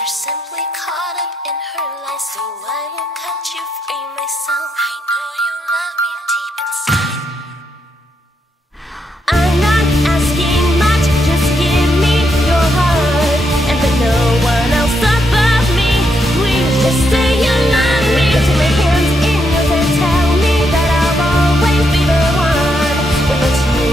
for some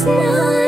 is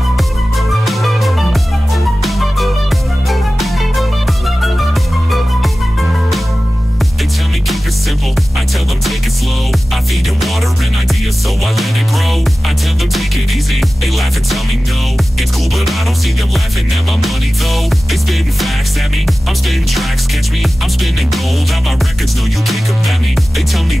simple. I tell them take it slow. I feed it water and ideas, so I let it grow. I tell them take it easy. They laugh and tell me no. It's cool, but I don't see them laughing at my money though. They spitting facts at me. I'm spitting tracks, catch me. I'm spinning gold out my records. No, you can't come at me. They tell me.